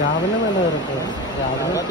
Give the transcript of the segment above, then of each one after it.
രാവിലെ നല്ല തിരക്കാണ് രാവിലെ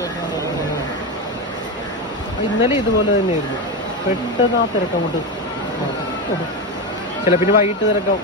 ഇന്നലെ ഇതുപോലെ തന്നെയായിരുന്നു പെട്ടെന്ന് ആ തിരക്ക് അങ്ങോട്ട് ചില പിന്നെ വൈകിട്ട് തിരക്കാവും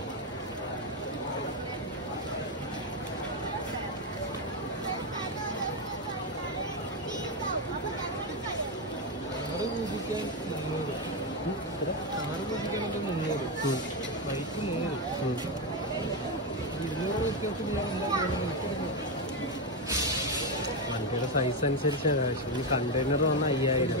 വണ്ടിയുടെ സൈസ് അനുസരിച്ച് ഈ കണ്ടെയ്നർ വന്ന അയ്യായിരം.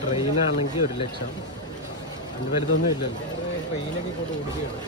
ട്രെയിൻ ആണെങ്കിൽ ഒരു ലക്ഷം. അതിന് വലുതൊന്നും ഇല്ലല്ലോ. ട്രെയിനൊക്കെ ഇങ്ങോട്ട് ഓടുകയാണ്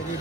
ഒരു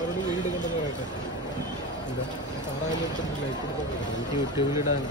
അവരോട് വീട് കൊണ്ടെന്ന് പറയട്ടെ എന്താ എടുത്തിട്ട് ലൈഫ് എനിക്ക് യൂട്യൂബിലിടാൻ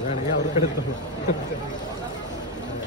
വേണമെങ്കിൽ അവർക്ക് എടുത്തോളൂ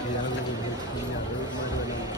ഇയാളുടെ വീഡിയോ അത് ഒരുപാട് വില ഉണ്ട്.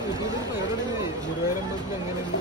യൂട്യൂബിൽ പരിപാടി ഗുരുവായൂരമ്പലത്തിൽ എങ്ങനെയുണ്ട്